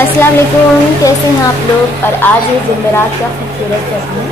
अस्सलाम वालेकुम कैसे हैं आप लोग? और आज ये जुमेरात का खूबसूरत दिन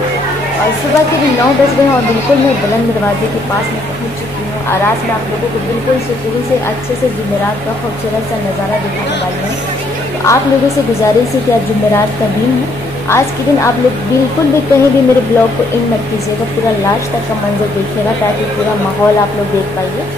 और सुबह के भी नौ बज गए हैं और बिल्कुल मैं बुलंद दरवाजे के पास में पहुँच चुकी हूँ। और आज मैं आप लोगों को बिल्कुल सुकून से, अच्छे से जुमेरात का खूबसूरत सा नज़ारा दिखाने वाली हूँ। तो आप लोगों से गुजारिश है कि आज जुमेरात का दिन है। आज के दिन आप लोग बिल्कुल भी कहीं भी मेरे ब्लॉग को इन मत कीजिएगा। पूरा लास्ट तक का मंजर देखिएगा ताकि पूरा माहौल आप लोग देख पाइए।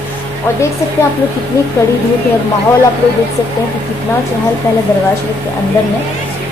और देख सकते हैं आप लोग कितनी कड़ी धूप है और माहौल आप लोग देख सकते हैं कि कितना चहल पहले शरीफ के अंदर में।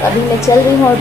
अभी मैं चल रही हूँ और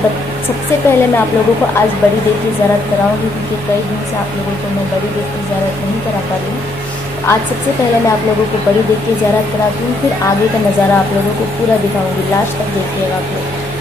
सबसे पहले मैं आप लोगों को आज बड़ी देख की ज़्यारत कराऊँगी क्योंकि कई दिन से आप लोगों को मैं बड़ी देख की ज़्यारत नहीं करा पा रही हूँ। आज सबसे पहले मैं आप लोगों को बड़ी देख की ज़्यारत कराती हूँ, फिर आगे का नज़ारा आप लोगों को पूरा दिखाऊँगी। लास्ट तक देखिएगा आप लोग।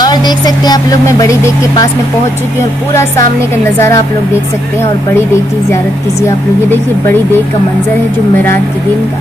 और देख सकते हैं आप लोग, मैं बड़ी देख के पास में पहुँच चुकी हूँ और पूरा सामने का नज़ारा आप लोग देख सकते हैं और बड़ी देख की ज्यारत कीजिए आप लोग। ये देखिए, बड़ी देख का मंजर है जो मेराज के दिन का।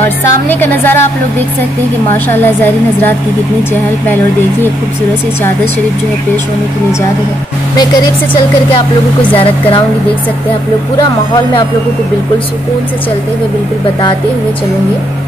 और सामने का नज़ारा आप लोग देख सकते हैं कि माशाल्लाह ज़ायरीन हजरात की कितनी चहल पहल और देखिए, खूबसूरत सी चादर शरीफ जो है पेश होने के लिए जा रही है। मैं करीब से चल करके आप लोगों को ज्यारत कराऊँगी, देख सकते हैं आप लोग। पूरा माहौल में आप लोगों को बिल्कुल सुकून से चलते हुए, बिल्कुल बताते हुए चलूँगी।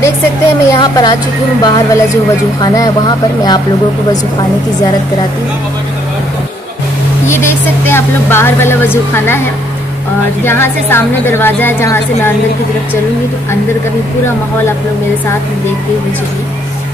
देख सकते हैं, मैं यहाँ पर आ चुकी हूँ। बाहर वाला जो वज़ू खाना है, वहाँ पर मैं आप लोगों को वज़ू खाने की ज्यारत कराती हूँ। ये देख सकते हैं, आप लोग बाहर वाला वज़ू खाना है और यहाँ से सामने दरवाज़ा है, जहाँ से मैं अंदर की तरफ़ चलूँगी तो अंदर का भी पूरा माहौल आप लोग मेरे साथ में देखते हुए चलिए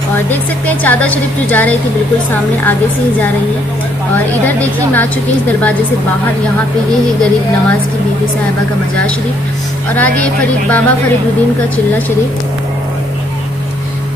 और देख सकते हैं, चादर शरीफ जो जा रही थी, बिल्कुल सामने आगे से ही जा रही है। और इधर देखिए, मैं आ चुकी हूँ इस दरवाजे से बाहर। यहाँ पे ये है, गरीब नवाज़ की बीबी साहिबा का मजार शरीफ। और आगे फरीद, बाबा फरीदुद्दीन का चिल्ला शरीफ।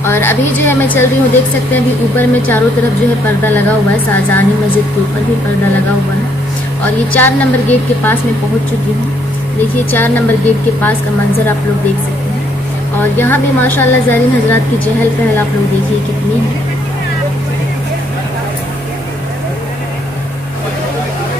और अभी जो है मैं चल रही हूँ, देख सकते हैं अभी ऊपर में चारों तरफ़ जो है पर्दा लगा हुआ है शाहजहानी मस्जिद के ऊपर भी पर्दा लगा हुआ है। और ये चार नंबर गेट के पास में पहुँच चुकी हूँ। देखिए, चार नंबर गेट के पास का मंजर आप लोग देख सकते हैं। और यहाँ भी माशाल्लाह जारी हजरात की चहल पहल आप लोग देखिए कितनी है।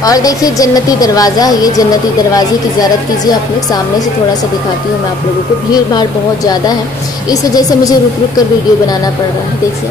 और देखिए, जन्नती दरवाज़ा है ये जन्नती दरवाजे की ज्यारत कीजिए। आप लोग सामने से थोड़ा सा दिखाती हूँ मैं आप लोगों को। भीड़ भाड़ बहुत ज़्यादा है। इस वजह से मुझे रुक रुक कर वीडियो बनाना पड़ रहा है, देखिए।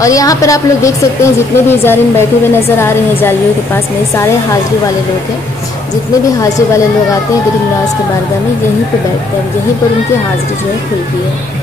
और यहाँ पर आप लोग देख सकते हैं, जितने भी जारिन बैठे हुए नज़र आ रहे हैं जालियों के पास में, सारे हाजिरी वाले लोग हैं। जितने भी हाजिरी वाले लोग आते हैं गरीब नवाज़ के बारगाह में, यहीं पर बैठते हैं। यहीं पर उनकी हाजिरी जो है खुलती है।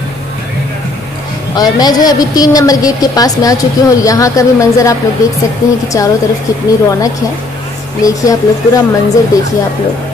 और मैं जो है अभी तीन नंबर गेट के पास में आ चुकी हूँ और यहाँ का भी मंज़र आप लोग देख सकते हैं कि चारों तरफ़ कितनी रौनक है। देखिए आप लोग, पूरा मंज़र देखिए आप लोग।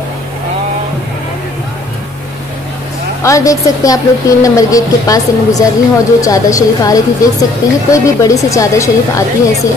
और देख सकते हैं आप लोग, तीन नंबर गेट के पास से मैं गुजर रही हूँ और जो चादर शरीफ आ रही थी, देख सकते हैं, कोई भी बड़ी सी चादर शरीफ आती है ऐसे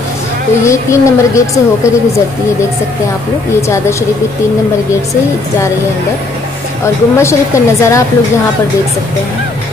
तो ये तीन नंबर गेट से होकर ही गुजरती है, देख सकते हैं आप लोग। ये चादर शरीफ भी तीन नंबर गेट से ही जा रही है अंदर। और गुंबद शरीफ का नज़ारा आप लोग यहाँ पर देख सकते हैं।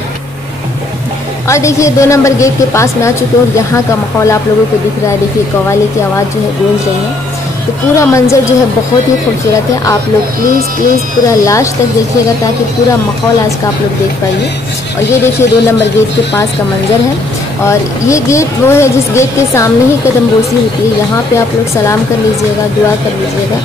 और देखिए, दो नंबर गेट के पास में आ चुके और यहाँ का माहौल आप लोगों को दिख रहा है। देखिए कवाली की आवाज़ जो है गूंज रही है। तो पूरा मंजर जो है बहुत ही खूबसूरत है। आप लोग प्लीज़ प्लीज़ पूरा लास्ट तक देखिएगा ताकि पूरा माहौल आज का आप लोग देख पाइए। और ये देखिए, दो नंबर गेट के पास का मंजर है। और ये गेट वो है जिस गेट के सामने ही कदम बोसी होती है। यहाँ पे आप लोग सलाम कर लीजिएगा, दुआ कर लीजिएगा।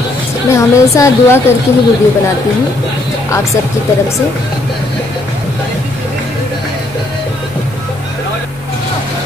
मैं हमेशा दुआ करके ही वीडियो बनाती हूँ आप सबकी तरफ़ से।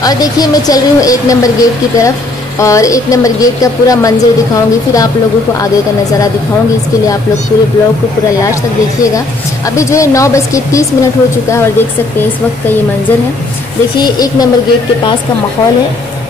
और देखिए, मैं चल रही हूँ एक नंबर गेट की तरफ़ और एक नंबर गेट का पूरा मंजर दिखाऊँगी। फिर आप लोगों को आगे का नज़ारा दिखाऊँगी। इसके लिए आप लोग पूरे ब्लॉग को पूरा लास्ट तक देखिएगा। अभी जो है, नौ बज के तीस मिनट हो चुका है और देख सकते हैं इस वक्त का ये मंजर है। देखिए, एक नंबर गेट के पास का माहौल है।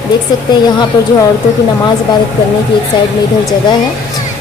देख सकते हैं यहाँ पर जो औरतों की नमाज़ इबादत करने की एक साइड में इधर जगह है।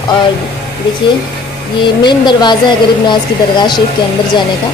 और देखिए ये मेन दरवाज़ा है गरीब नवाज़ की दरगाह शरीफ के अंदर जाने का।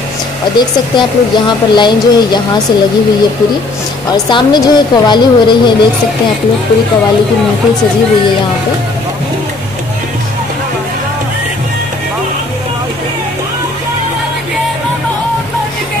और देख सकते हैं आप लोग, यहाँ पर लाइन जो है, यहाँ से लगी हुई है पूरी। और सामने जो है कवाली हो रही है, देख सकते हैं आप लोग, पूरी कवाली की महफिल सजी हुई है यहाँ पर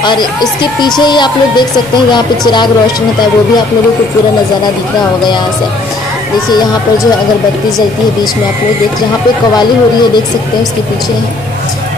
और इसके पीछे ही आप लोग देख सकते हैं, यहाँ पे चिराग रोशन होता है, वो भी आप लोगों को पूरा नज़ारा दिख रहा होगा यहाँ से। देखिए, यहाँ पर जो है अगरबत्ती जलती है बीच में, आप लोग देख, यहाँ पे कवाली हो रही है, देख सकते हैं उसके पीछे। है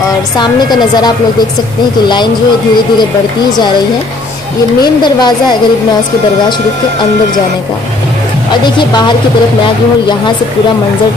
और सामने का नज़ारा आप लोग देख सकते हैं कि लाइन जो है धीरे धीरे बढ़ती ही जा रही है। ये मेन दरवाज़ा है गरीब नवाज़ के दरगाह शरीफ के अंदर जाने का। और देखिए, बाहर की तरफ़ मैं आ गई हूँ यहाँ से पूरा मंजर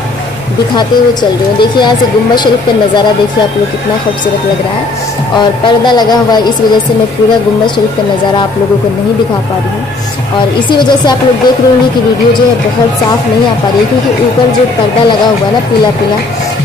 दिखाते हुए चल रही हूँ। देखिए, यहाँ से गुंबद शरीफ का नज़ारा देखिए, आप लोग कितना खूबसूरत लग रहा है। और पर्दा लगा हुआ है, इस वजह से मैं पूरा गुंबद शरीफ का नज़ारा आप लोगों को नहीं दिखा पा रही हूँ। और इसी वजह से आप लोग देख रहे होंगे कि वीडियो जो है बहुत साफ़ नहीं आ पा रही क्योंकि ऊपर जो पर्दा लगा हुआ है ना, पीला पीला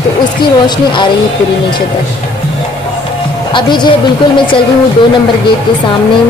तो उसकी रोशनी आ रही है पूरी नीचे तक। अभी जो है बिल्कुल मैं चल रही हूँ दो नंबर गेट के सामने,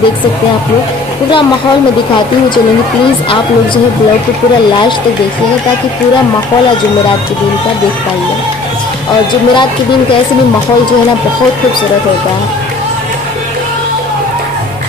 देख सकते हैं आप लोग। पूरा माहौल में दिखाती हूँ, चलूँगी। प्लीज़ आप लोग जो है ब्लॉग को पूरा लास्ट तक देखिएगा, ताकि पूरा माहौल आज जुमेरात के दिन का देख पाइए। और जुमेरात के दिन का ऐसे भी माहौल जो है ना, बहुत खूबसूरत होता है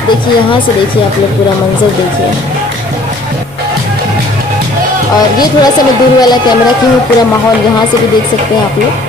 देखिए, यहाँ से देखिए, आप लोग पूरा मंजर देखिए। और ये थोड़ा सा मैं दूर वाला कैमरा की हूँ, पूरा माहौल यहाँ से भी देख सकते हैं आप लोग।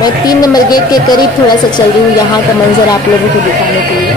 मैं तीन नंबर गेट के करीब थोड़ा सा चल रही हूँ, यहाँ का मंजर आप लोगों को दिखाने के लिए।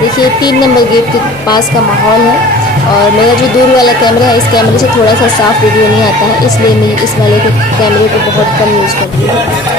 देखिए, तीन नंबर गेट के पास का माहौल है। और मेरा जो दूर वाला कैमरा है, इस कैमरे से थोड़ा सा साफ़ वीडियो नहीं आता है, इसलिए मैं इस वाले के, कैमरे को बहुत कम यूज़ करती हूँ।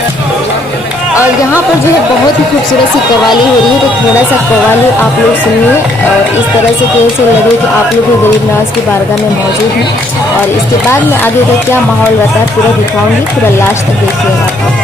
और यहाँ पर जो है बहुत ही खूबसूरत सी कवाली हो रही है तो थोड़ा सा कवाली आप लोग सुनिए। और इस तरह से कैसे लगे कि आप लोग भी गरीब नवाज़ की बारगाह में मौजूद हैं। और इसके बाद में आगे का क्या माहौल रहता है, पूरा दिखाऊँगी, पूरा लास्ट तक देखिएगा।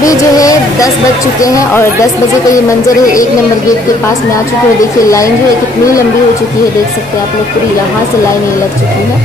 अभी जो है दस बज चुके हैं और दस बजे का ये मंजर है, एक नंबर गेट के पास में आ चुके हैं। देखिए, लाइन जो है कितनी लंबी हो चुकी है, देख सकते हैं आप लोग, पूरी यहाँ से लाइन ये लग चुकी है।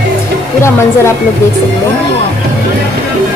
पूरा मंजर आप लोग देख सकते हैं।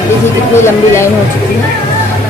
देखिए, कितनी लंबी लाइन हो चुकी है।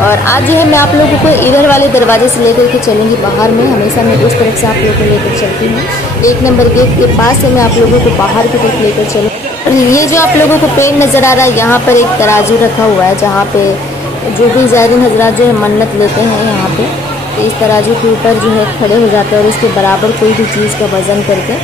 और आज जो है, मैं आप लोगों को इधर वाले दरवाजे से लेकर के चलूँगी बाहर में। हमेशा मैं उस तरफ़ से आप लोगों को लेकर चलती हूँ। एक नंबर गेट के पास से मैं आप लोगों को बाहर की तरफ़ लेकर चलूँ ये जो आप लोगों को पेड़ नज़र आ रहा है, यहाँ पर एक तराजू रखा हुआ है, जहाँ पे जो भी ज़ायरीन हजरात जो है मन्नत लेते हैं यहाँ पे तो इस तराजू के ऊपर जो है खड़े हो जाते हैं और इसके बराबर कोई भी चीज़ का वज़न करके।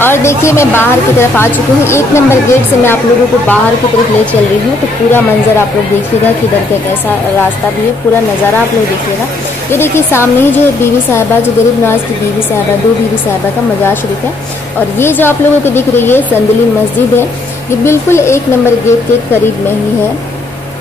और देखिए, मैं बाहर की तरफ़ आ चुकी हूँ। एक नंबर गेट से मैं आप लोगों को बाहर की तरफ़ ले चल रही हूँ तो पूरा मंजर आप लोग देखिएगा कि इधर का कैसा रास्ता भी है। पूरा नज़ारा आप लोग देखिएगा। ये देखिए, सामने ही जो है बीवी साहिबा, जो गरीब नवाज़ की बीवी साहिबा, दो बीवी साहिबा का मजार शरीफ है। और ये जो आप लोगों को दिख रही है, संदुलिन मस्जिद है। ये बिल्कुल एक नंबर गेट के करीब में ही है।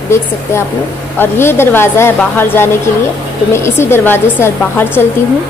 देख सकते हैं आप लोग। और ये दरवाज़ा है बाहर जाने के लिए तो मैं इसी दरवाजे से बाहर चलती हूँ।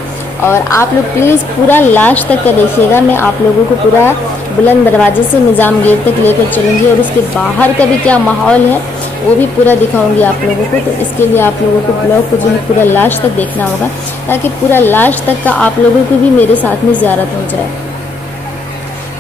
और आप लोग प्लीज़ पूरा लास्ट तक का देखिएगा। मैं आप लोगों को पूरा बुलंद दरवाजे से निज़ाम गेट तक लेकर चलूँगी। और उसके बाहर का भी क्या माहौल है, वो भी पूरा दिखाऊँगी आप लोगों को। तो इसके लिए आप लोगों को ब्लॉग को जो है पूरा लास्ट तक देखना होगा, ताकि पूरा लास्ट तक का आप लोगों को भी मेरे साथ में ज़्यारत हो जाए।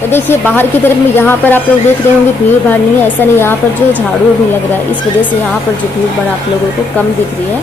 तो देखिए, बाहर की तरफ़ में यहाँ पर आप लोग देख रहे होंगे, भीड़ भाड़ नहीं है, ऐसा नहीं, यहाँ पर जो झाड़ू भी लग रहा है, इस वजह से यहाँ पर जो भीड़ भाड़ आप लोगों को कम दिख रही है।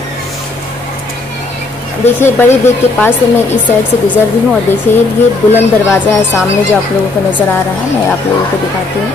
देखिए, बड़ी देख के पास से मैं इस साइड से गुजर रही हूँ और देखिए, ये बुलंद दरवाज़ा है, सामने जो आप लोगों को नज़र आ रहा है, मैं आप लोगों को दिखाती हूँ।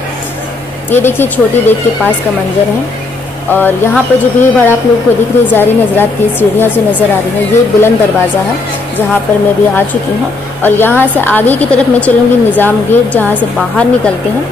ये देखिए, छोटी देख के पास का मंजर है और यहाँ पर जो भीड़ भाड़ आप लोगों को दिख रही जारी नजरात की सीढ़ियाँ जो नज़र आ रही हैं, ये बुलंद दरवाज़ा है, जहाँ पर मैं भी आ चुकी हूँ। और यहाँ से आगे की तरफ़ मैं चलूँगी निज़ाम गेट, जहाँ से बाहर निकलते हैं।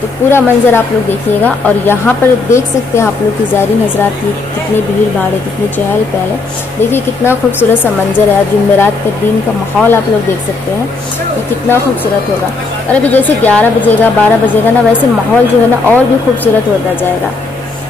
तो पूरा मंजर आप लोग देखिएगा और यहाँ पर देख सकते हैं आप लोग की जारी नजरात की कितनी भीड़ भाड़ है, कितनी चहल पहल है। देखिए कितना खूबसूरत सा मंजर है जुमेरात के दिन का माहौल आप लोग देख सकते हैं तो कितना खूबसूरत होगा। और अभी जैसे ग्यारह बजेगा, बारह बजेगा ना, वैसे माहौल जो है ना और भी खूबसूरत होता जाएगा।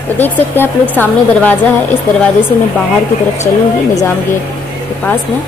तो देख सकते हैं आप लोग, सामने दरवाज़ा है, इस दरवाजे से मैं बाहर की तरफ़ चलूँगी, निज़ाम गेट। के पास में।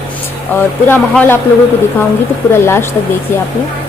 और पूरा माहौल आप लोगों को दिखाऊँगी तो पूरा लास्ट तक देखिए आप लोग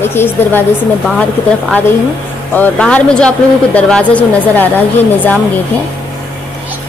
देखिए, इस दरवाजे से मैं बाहर की तरफ़ आ गई हूँ। और बाहर में जो आप लोगों को दरवाज़ा जो नज़र आ रहा है, ये निज़ाम गेट है।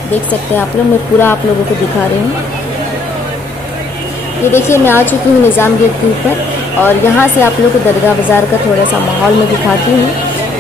देख सकते हैं आप लोग, मैं पूरा आप लोगों को दिखा रही हूँ। ये देखिए, मैं आ चुकी हूँ निज़ाम गेट के ऊपर। और यहाँ से आप लोग को दरगाह बाज़ार का थोड़ा सा माहौल में दिखाती हूँ।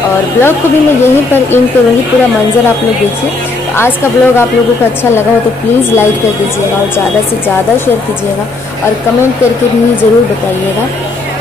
और ब्लॉग को भी मैं यहीं पर इन पे वही पूरा मंजर आप लोग देखिए। आज का ब्लॉग आप लोगों को अच्छा लगा हो तो प्लीज़ लाइक कर दीजिएगा और ज़्यादा से ज़्यादा शेयर कीजिएगा और कमेंट करके भी ज़रूर बताइएगा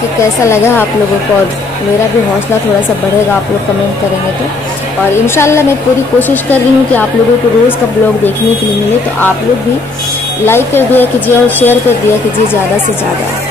कि कैसा लगा आप लोगों को और मेरा भी हौसला थोड़ा सा बढ़ेगा, आप लोग कमेंट करेंगे तो। और इन मैं पूरी कोशिश कर रही हूँ कि आप लोगों को रोज़ का ब्लॉग देखने के लिए मिले तो आप लोग भी लाइक कर दिया कीजिए और शेयर कर दिया कीजिए ज़्यादा से ज़्यादा।